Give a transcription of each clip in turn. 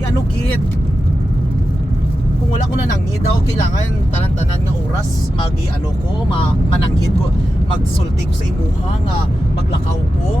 Di ano git. Kung wala ko na nanghid daw, kailangan tanan-tanan nga oras magi ano ko, ma mananghid ko, magsulti ko sa imuha nga maglakaw ko.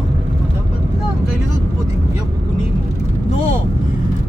Dapat lang. Kaya lisod po, di kuya po kunin mo. No.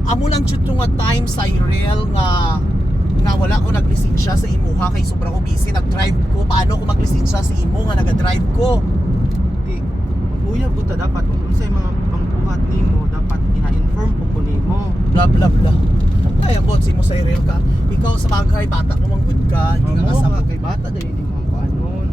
Amo lang jud nga time sa Irel nga nga wala ko naglisensya sa imuha kay sobra ko busy nag-drive ko paano ko maglisensya sa imo nga naga-drive ko Di, kuya po ta dapat kung unsay mga pangbuhat nimo dapat nimo. bla bla bla ay ang bot si mo sa Irel ka. Ikaw sa bagay bata namang good ka hindi ka kasabot. ka kay bata dahil hindi mo ang kuanon.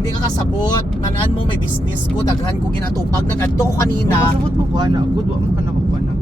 hindi ka kasabot. Manaan mo may business ko daghan ko ginatupag. Nagadto ko kanina. Pasabot mo kuana, good wa mo ka na. Kuana.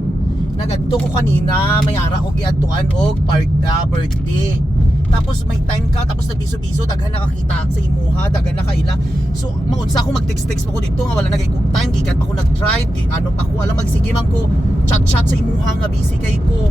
nagadto ko kanina may ara ko giadtuan og part birthday tapos may time ka tapos nagbiso-biso daghan nakakita sa imuha daghan nakaila. So maunsa ako mag-text-text pa ko dito nga wala nagay ko time gikan pa ko nag-drive gi, ano pa ko alam magsige man ko chat-chat sa imuha nga busy kay ko.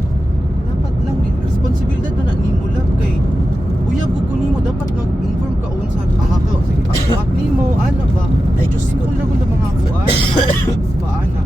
Dapat lang di responsibilidad na nimo lab kay Kuya ko nimo dapat nag-inform ka unsa aha ka sige pagbuhat nimo ana ba? ay Diyos ko Simple na kung mga kuan, mga goods ba ana.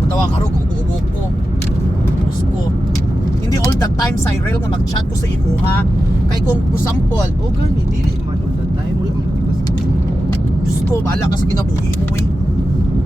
matawa ka ro ubo ko Diyos ko hindi all the time sa Irel nga mag-chat ko sa imuha kay kung for example O gani dili man all the time wala man tigas. Diyos ko bahala ka sa kinabuhi mo eh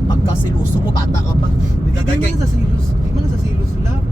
pagkasiluso mo bata ka pa Dagan kay sa silos, di man sa silos lab.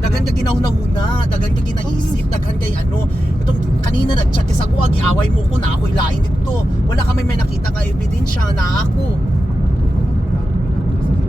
Dagan ka ginahuna-huna, dagan ka ginaisip, dagan kay ano. Itong kanina nag-chat ka sa kuwag, iaway mo ko na ako'y lain dito. Wala kami may nakita ka ebidensya na ako.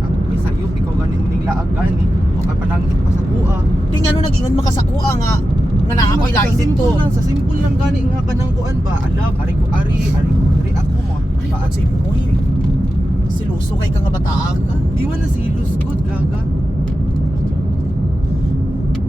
Ako sa iyo ikaw ganin ning laag gani. O kay panangit pa sa kuha. Di nga no nag-ingon makasakua nga nga na ako'y lain Sa dito. simple lang, sa simple lang gani nga kanang kuan ba? Alab, ari ko ari, ari ko ari ako mo. Ay, Ba, ba't si mo eh. Siluso kay ka nga bataa ka. di man na silos good gaga.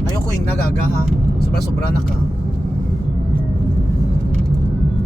Ayoko yung nagaga ha. Sobra-sobra na ka.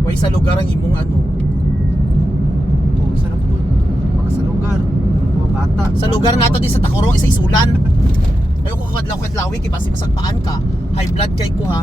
Way sa lugar ang imong ano. O sarap po. Baka sa lugar. Mga bata. Sa lugar nato di sa Tacorong, isa isulan. Kadlaw-kadlawi kay basi masagpaan ka. High blood kay ko ha.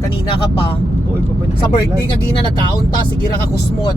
Kanina ka pa. O, ikaw pa na Sa birthday ka gina nagkaon ta, sige ra ka kusmot.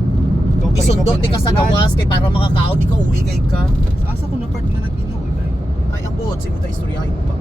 Pa- Isundo pa di ka sa gawas kay para makakaon di ka uwi kay ka. Sa asa ko na part na nag-ino eh. Ay ang buot sige ta istoryahin ba.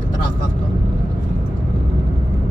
Katraka ka.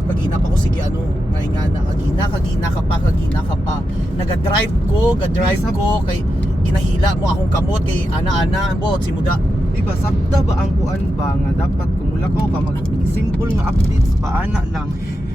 Kagina pa ko sige ano, ngay nga na kagina kagina ka pa kagina ka pa. Naga-drive ko, ga-drive ko kay ginahila mo akong kamot kay ana-ana ang si muda. Diba, sabta ba ang kuan ba nga dapat kung mulakaw ka mag simple nga updates ba ana lang.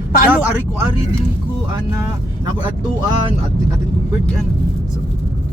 Paano- ari ko ari din ko ana nako atuan at atin kong birthday ana. So,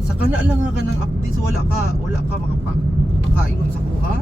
sa kana lang nga kanang updates wala ka wala ka makapa makaingon sa kuha.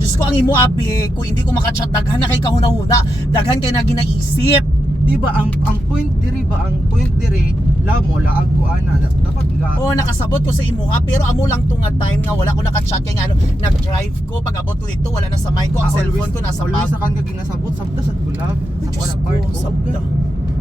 Diyos ko ang imo api, kung hindi ko makachat daghan na kay kahuna-huna, daghan kay na ginaisip. Diba ang ang point diri ba ang point diri mo laag ko ana dapat nga Oo, nakasabot ko sa imuha, pero amo lang to nga time nga wala ko nakachat kay nga ano, nag-drive ko, pag abot ko dito, wala na sa mic ko, ang Ah, cellphone ko nasa always bag. sa kan ka ginasabot sabta sa gulab sa ko, part ko. sabda.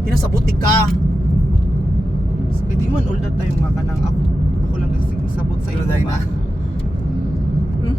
Tinasabot di ka. Kaya di man all the time nga kanang ako, ako lang kasi sabot sa ba. na. Hmm?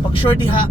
Pag sure diha,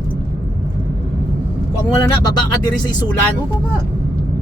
kung wala na, baba ka diri sa isulan. Oh, baba.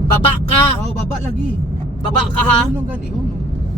Baba ka! Oh, baba lagi. Baba Oh, ka ha? Unong gani,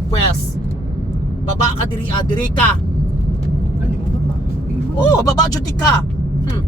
Pwes. Baba ka diri, ah, diri ka. Gani mo baba. Oo, oh, baba dyan di ka. Hmm.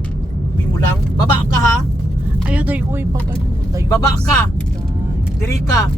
Mo lang, baba ka ha. Ay, day, uy, pag ano, day. Baba ka. Diri ka.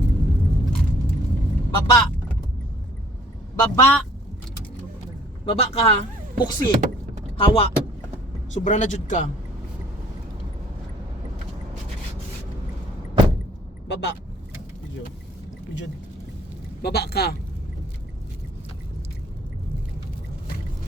Baba. Baba. Baba ka ha. Buksi. Hawa. Sobra na jud ka. Baba. Jud. Baba ka.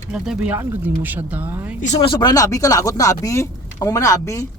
Wala, day, bayaan ko mo siya, day. Iso na sobra na abi ka lagot na abi. Amo man na abi.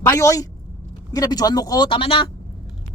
Bayoy. Ginabidyoan mo ko, tama na.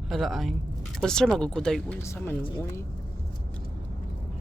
Hala, ay. Kung sir, maguguday, uy, sa man, uy.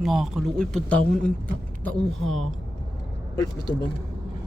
Nakakaluoy, pagtawon, ang ta tauha. Well, ito ba?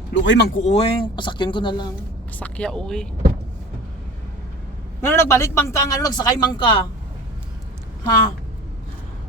Luoy man ko oy. Pasakyan ko na lang. Sakya, uy. Ngano nagbalik man ka, ngano nagsakay man ka? Ha?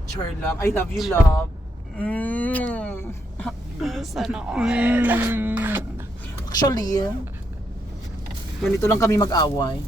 Sure lang. I love you, love. Mm. Sana Mm. Actually, ganito lang kami mag-away.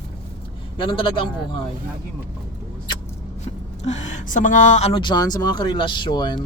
Ganun talaga ang buhay. Lagi magpaubos. Sa mga ano dyan, sa mga karelasyon,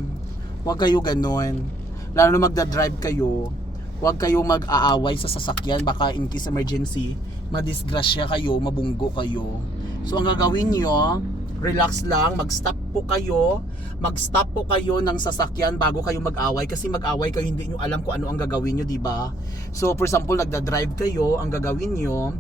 Huwag kayo ganun. Lalo na magda-drive kayo, huwag kayo mag-aaway sa sasakyan. Baka in case emergency, madisgrasya kayo, mabunggo kayo. So ang gagawin nyo, relax lang, mag-stop po kayo, mag-stop po kayo ng sasakyan bago kayo mag-away kasi mag-away kayo hindi nyo alam kung ano ang gagawin nyo, di ba? So for example, nagda-drive kayo, ang gagawin nyo,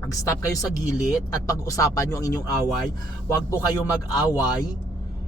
mag-stop kayo sa gilid at pag-usapan nyo ang inyong away. Huwag po kayo mag-away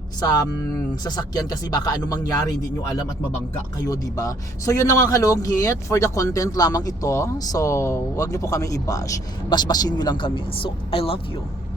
sa mm, sasakyan kasi baka ano mangyari hindi nyo alam at mabangga kayo, di ba? So yun lang mga kalugit for the content lamang ito. So, wag nyo po kami i-bash. Bash-bashin nyo lang kami. So, I love you.